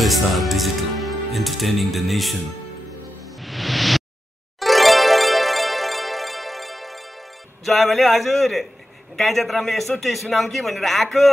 OSR nation. जय भने हजुर। गाई जात्रामा यसो केही सुनाऊ कि भनेर आएको।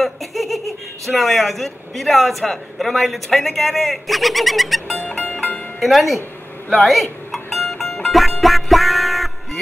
सुनाऊ है हजुर। बिरह छ। रमाइलो छैन क्या रे ए नानी ल है।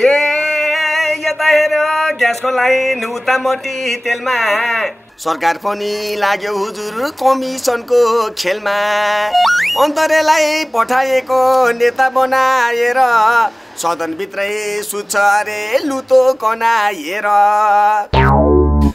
ए यता हेर। ग्यासको लाइन उता मोटी तेलमा। सरकार पनि लाग्यो हुजुर कमिसनको खेलमा। अन्तरेलाई पठाएको नेता बनाएर सदनभित्रै सुत्छ अरे लुतो कनाएर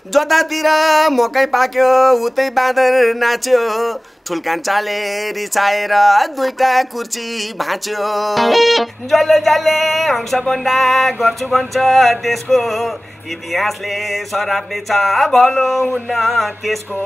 जतातिर मकै पाक्यो उतै बाँदर नाच्यो ठुल्कान्छाले रिसाएर दुईटा कुर्ची भाँच्यो। जसले जसले अंश बन्दा गर्छु भन्छ देशको इतिहासले सराप्ने छ भलो हुन्न त्यसको।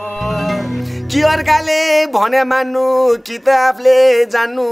कि अर्काले भने मान्नु कि त आफूले जान्नु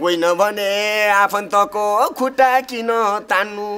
होइन भने आफन्तको खुट्टा किन तान्नु?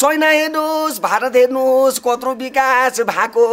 चाइना हेर्नुहोस् भारत हेर्नुहोस् कत्रो विकास भएको।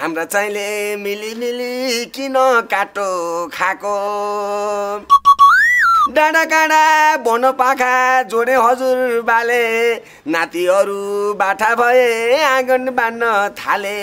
हाम्रा चाहिँले मिली मिली किन काटो खाएको? डाँडा काँडा बन पाखा जोडे हजुर बाले नातिहरू बाठा भए आँगन बाँड्न थाले।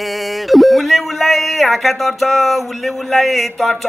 उसले उसलाई आँखा तर्छ उसले उसलाई तर्छ।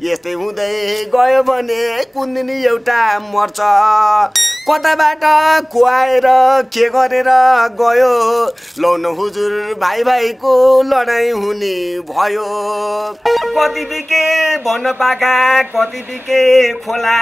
यस्तै हुँदै गयो भने कुन एउटा मर्छ। कताबाट को आएर के गरेर गयो? लौन हुजुर भाइ भाइको लडाइँ हुने भयो। कति बिके भन्न पाका कति बिके खोला।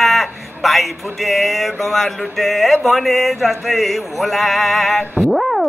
भाइ फुटे गवार लुटे भने जस्तै होला।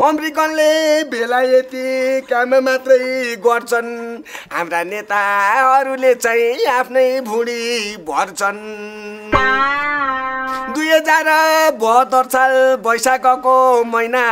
अमेरिकनले बेलायती काम मात्रै गर्छन्। हाम्रा नेताहरूले चाहिँ आफ्नै भुँडी भर्छन्। दुई हजार बहत्तर साल वैशाखको महिना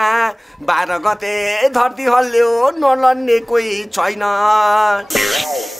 बाह्र गते धरती हल्ल्यो नलन्ने कोही छैन।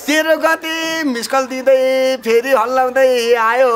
तेह्र गते मिस्कल दिँदै फेरि हल्लाउँदै आयो।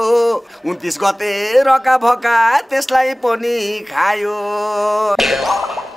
उन्तिस गते रका भका त्यसलाई पनि खायो।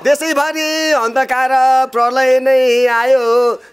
देशैभरि अन्धकार प्रलय नै आयो।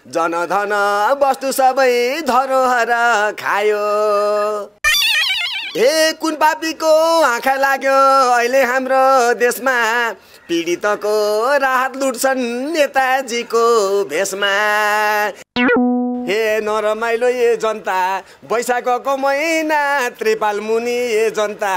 जनधन वस्तु सबै धरोहर खायो। हे कुन पापीको आँखा लाग्यो? अहिले हाम्रो देशमा पीडितको राहत लुट्छन् नेताजीको भेषमा। हे नरमाइलो ए जनता वैशाखको महिना त्रिपाल मुनि ए जनता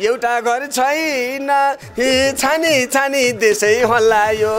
एउटा घर छैन हे छानी छानी देशै हल्लायो।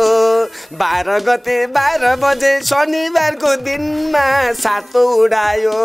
बाह्र गते बाह्र बजे शनिबारको दिनमा सातो उडायो।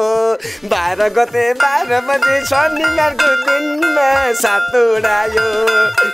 बाह्र गते बाह्र बजे शनिबारको दिनमा सातो उडायो।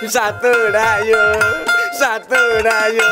सातो उडायो सातो उडायो।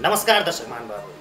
नमस्कार दर्शक महानुभावहरू।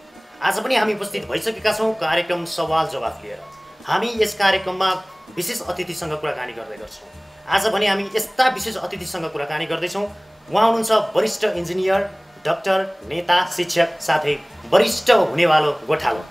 आज पनि हामी उपस्थित भइसकेका छौँ कार्यक्रम सवाल जवाफ लिएर। हामी यस कार्यक्रममा विशेष अतिथिसँग कुराकानी गर्दै गर्छौँ। आज भने हामी यस्ता विशेष अतिथिसँग कुराकानी गर्दैछौँ। उहाँ हुनुहुन्छ वरिष्ठ इन्जिनियर डाक्टर नेता शिक्षक साथै वरिष्ठ हुनेवालो गोठालो।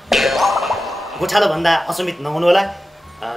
गोठालो भन्दा असमित नहुनुहोला।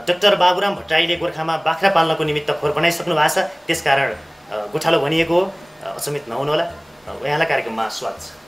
डाक्टर बाबुराम भट्टराईले गोर्खामा बाख्रा पाल्नको निमित्त खोर बनाइसक्नु भएको छ। त्यसकारण गोठालो भनिएको हो। असमित नहुनुहोला। यहाँलाई कार्यक्रममा स्वागत छ।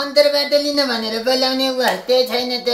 अन्तरबाट भनेर बोलाउने वास्तै छैन त।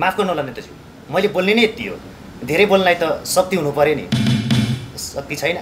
माफ गर्नु होला नेताज्यू मैले बोल्ने नै यति हो। धेरै बोल्नलाई त शक्ति हुनु पऱ्यो नि। शक्ति छैन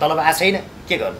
तलब आएको छैन के गर्नु?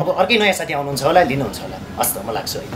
अब अर्कै नयाँ साथी आउनुहुन्छ होला लिनुहुन्छ होला। हस् त म लाग्छु है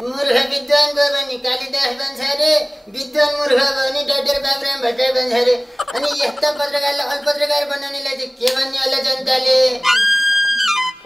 मूर्ख विद्वान भयो भने कालिदास भन्छ अरे विद्वान मूर्ख भयो भने डाक्टर बाबुराम भट्टराई भन्छ अरे। अनि यस्ता पत्रकारलाई अल्पत्रकार बनाउनेलाई चाहिँ के भन्ने होला जनताले?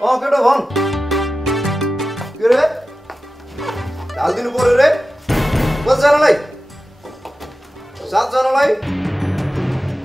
अँ केटो भन्। के रे? हालिदिनु पऱ्यो रे। कतिजनालाई? सातजनालाई?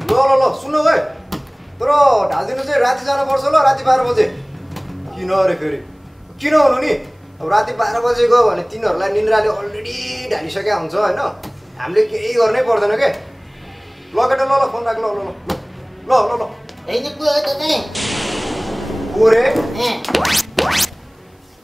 ल ल ल सुन्नु तर ढालिदिनु चाहिँ राति जानुपर्छ ल राति बाह्र बजे। किन अरे फेरि? किन हुनु नि? अब राति बाह्र बजे गयो भने तिनीहरूलाई निन्द्राले अलरेडी ढालिसकेका हुन्छ होइन? हामीले केही गर्नै पर्दैन के? ल केटो ल ल फोन राख ल ल ल ल ल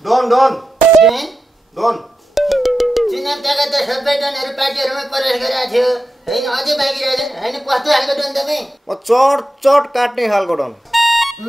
डन डन। डन? सुन त सबै डनहरू पार्टीहरूमा प्रवेश गरेको थियो। होइन अझै बाँकी रहेछन् होइन कस्तो खालको डन तपाईँ म चट चट काट्ने खालको डन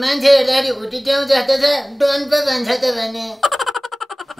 मान्छे हेर्दाखेरि हुटिट्याउ जस्तो छ डन पो भन्छ त भने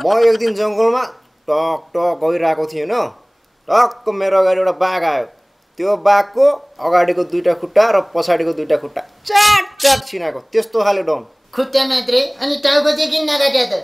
म एक दिन जङ्गलमा टक टक गइरहेको थिएँ होइन टक्क मेरो अगाडि एउटा बाघ आयो। त्यो बाघको अगाडिको दुईवटा खुट्टा र पछाडिको दुईवटा खुट्टा। चाट चाट छिनाएको त्यस्तो खाले डन। खुट्टा मात्रै अनि टाउको चाहिँ किन नकाट्या त?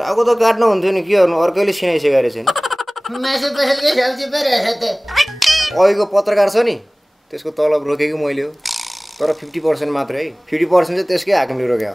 टाउको त काट्नु हुन्थ्यो नि के गर्नु? अर्कैले छिनाइसकेको रहेछ नि। मासु पसलकै सब्जी पो रहेछ त। अहिलेको पत्रकार छ नि त्यसको तलब रोकेको मैले हो। तर फिफ्टी पर्सेन्ट मात्रै है। फिफ्टी पर्सेन्ट चाहिँ त्यसकै हाकिमले रोक्यो।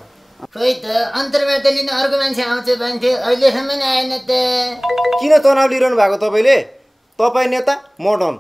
खोइ त अन्तर्वार्ता लिन अर्को मान्छे आउँछ भन्थ्यो अहिलेसम्म आएन त। किन तनाव लिइरहनु भएको तपाईँले? तपाईँ नेता म डन।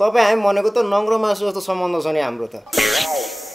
तपाईँ हामी भनेको त नङ्ग्रो मासु जस्तो सम्बन्ध छ नि हाम्रो त।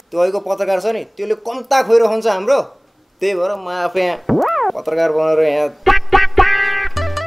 त्यो अहिलेको पत्रकार छ नि त्यसले कम्ता खोइरहन्छ हाम्रो। त्यही भएर म आफै यहाँ पत्रकार बनेर यहाँ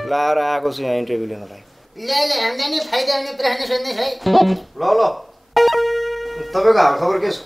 लाएर आएको छु यहाँ इन्टरभ्यू लिनलाई। ल ल हामीलाई नै फाइदा हुने प्रश्न सोध्नुहोस् है। ल ल। तपाईँको हाल खबर के छ?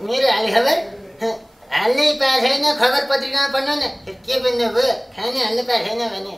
मेरो हाल खबर? हँ, हाल्नै पाएको छैन खबर पत्रिकामा पढ्नु न। के भन्नुभयो खाने हाल्नु पाएको छैन भने।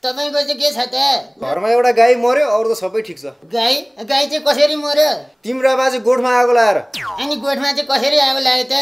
तपाईँको चाहिँ के छ त? घरमा एउटा गाई मऱ्यो अरू त सबै ठिक छ। गाई? गाई चाहिँ कसरी मऱ्यो? तिम्रा बाजे गोठमा आगो लाएर। अनि गोठमा चाहिँ कसरी आगो लाग्यो त?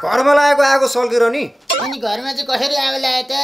घरमा लागेको आगो सल्केर नि। अनि घरमा चाहिँ कसरी आगो लाग्यो त?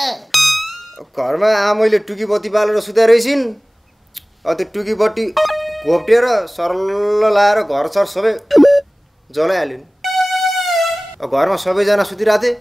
घरमा आमैले टुकी बत्ती बालेर सुताइ रहेछिन् त्यो टुकी बत्ती घोप्टिएर सरल लाएर घर सर सबै जलाइहाल्यो नि। घरमा सबैजना सुतिरहेको थिए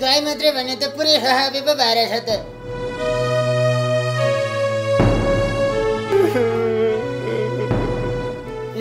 गाई मात्रै भने त पुरै सहाबे पो भएर छ त।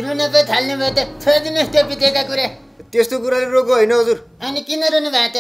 रुन पो थाल्नु भयो त छोडिदिनुहोस् त्यो बितेका कुरा। त्यस्तो कुराले रोको होइन हजुर। अनि किन रुनु भयो त?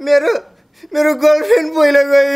मेरो मेरो गर्लफ्रेन्ड पहिला गए।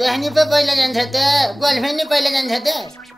स्वास्नी पो पहिला जान्छ त गर्लफ्रेन्ड नै पहिला जान्छ त।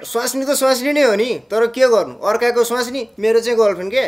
स्वास्नी त स्वास्नी नै हो नि तर के गर्नु? अर्काको स्वास्नी मेरो चाहिँ गर्लफ्रेन्ड के?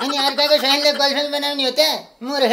अनि अर्काको स्वास्नीले गर्लफ्रेन्ड बनाउने हो त मूर्ख।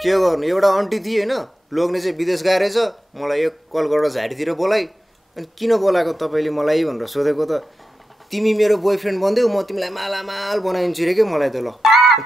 के गर्नु? एउटा अन्टी थिए होइन लोग्ने चाहिँ विदेश गएर रहेछ मलाई एक कल गरेर झाडीतिर बोलाइ। अनि किन बोलाएको तपाईँले मलाई भनेर सोधेको त तिमी मेरो बोयफ्रेन्ड बन्देऊ म तिमीलाई मालामाल बनाइदिन्छु रे के मलाई त ल।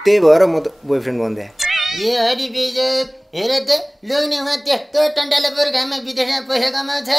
त्यही भएर म त बोयफ्रेन्ड बनिदिएँ ए हरि बिजोक हेर त लोग्ने उहाँ त्यस्तो टन्डालापुर घाममा विदेशमा पैसा कमाउँछ।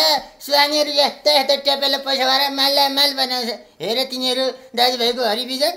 स्वानीहरू यस्ता यस्ता ट्यापेला पैसा भएर माला माल बनाउँछ। हेर तिनीहरू दाजुभाइको हरि बिजोक